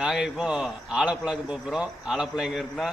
நாங்கள் இப்போ ஆலப்புழாக்கு போக போகிறோம் ஆலப்புழா எங்கே இருக்குன்னா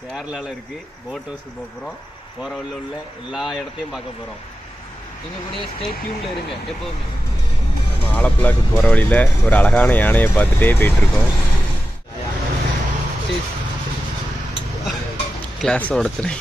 கேரளாவில் இருக்குது போட் ஹவுஸ்க்கு போக போகிறோம் போகிற வழியில் உள்ள எல்லா இடத்தையும் பார்க்க போகிறோம் எங்க கூட ஸ்டேட் டியூன்ல இருங்க எப்பவுமே நம்ம ஆலப்புழாக்கு போகிற வழியில் ஒரு அழகான யானையை பார்த்துட்டே போயிட்டுருக்கோம். கிளாஸ் ஓடத்துறேன்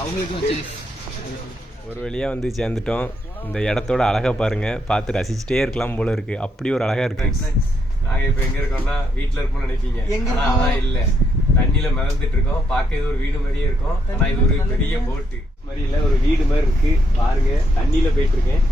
அவங்களுக்கும் சேஸ் ஒரு வழியாக வந்து சேர்ந்துட்டோம். இந்த இடத்தோட அழகை பாருங்கள் பார்த்து ரசிச்சுட்டே இருக்கலாம் போல இருக்குது அப்படி ஒரு அழகாக இருக்குது நாங்கள் இப்போ எங்கே இருக்கோம்னா வீட்டில் இருப்போம்னு நினைப்பீங்க. ஆனால் அதான் இல்லை. தண்ணியில் மிதந்துட்டு இருக்கோம். பார்க்க இது ஒரு வீடு மாதிரியே இருக்கும். ஆனால் இது ஒரு பெரிய போட்டு மாதிரி இல்லை ஒரு வீடு மாதிரி இருக்கு. பாருங்க. தண்ணியில் போயிட்டு இருக்கேன்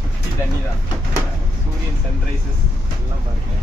சுற்றி தண்ணி தான். சூரியன் சன்ரைசஸ் எல்லாம் பாருங்க.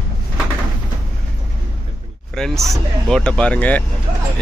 ஃப்ரெண்ட்ஸ் போட்டை பாருங்க.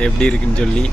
எப்படி இருக்குன்னு சொல்லி.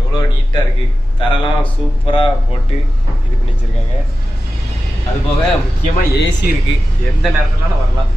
எவ்வளோ நீட்டாக இருக்குது தரலாம் சூப்பராக போட்டு இது பண்ணி வச்சிருக்காங்க அது போக முக்கியமாக ஏசி இருக்குது எந்த நேரத்துலனாலும் வரலாம்.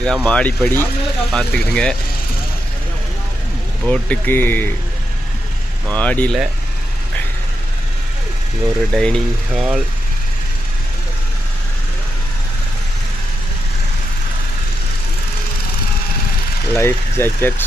இதான் மாடிப்படி. பார்த்துக்கிடுங்க. போட்டுக்கு மாடியில் இது ஒரு டைனிங் ஹால் லைஃப் ஜாக்கெட்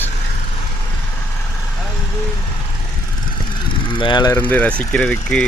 மேலே இருந்து ரசிக்கிறதுக்கு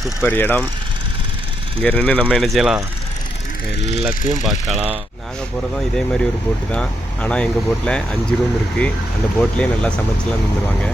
சூப்பர் இடம். இங்கே நின்று நம்ம என்ன செய்யலாம்? எல்லாத்தையும் பார்க்கலாம். நாங்கள் போகிறதும் இதே மாதிரி ஒரு போட்டு தான். ஆனால் எங்கள் போட்டில் அஞ்சு ரூம் இருக்குது அந்த போட்லேயே நல்லா சமைச்சுலாம் தந்துடுவாங்க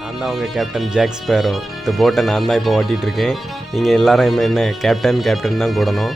நான் தான் அவங்க கேப்டன் ஜாக் ஸ்பேரோ இந்த போட்டை நான் தான் இப்போ ஓட்டிகிட்டு இருக்கேன். நீங்கள் எல்லாரும் என்ன கேப்டன் கேப்டன் தான் கூடணும்.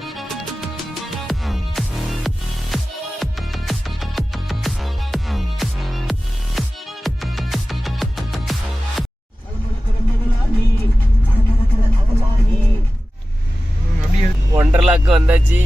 ஒண்டர்லாக்கு வந்தாச்சு.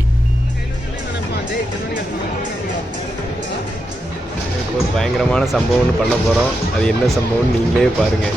ஒரு பயங்கரமான சம்பவம்னு பண்ண போகிறோம் அது என்ன சம்பவம்னு நீங்களே பாருங்க.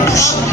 அதை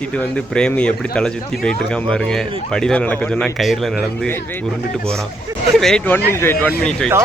சுற்றிட்டு வந்து பிரேமி எப்படி தலை சுற்றி போயிட்டு இருக்கான் பாருங்க. படியில் நடக்க சொன்னால் கயிறில் நடந்து உருண்டுட்டு போகிறான் wait one minute wait one minute wait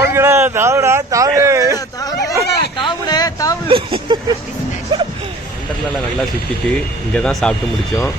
ஒண்டர்லாவில் நல்லா சுற்றிட்டு இங்கே தான் சாப்பிட்டு முடித்தோம்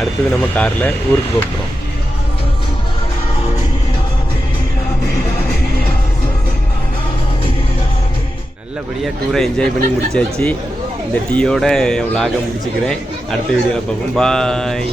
அடுத்தது நம்ம காரில் ஊருக்கு போக போகிறோம் நல்லபடியாக டூரை என்ஜாய் பண்ணி முடிச்சாச்சு. இந்த டீயோட என் விலாக முடிச்சுக்கிறேன். அடுத்த வீடியோவில் பார்ப்போம். பாய்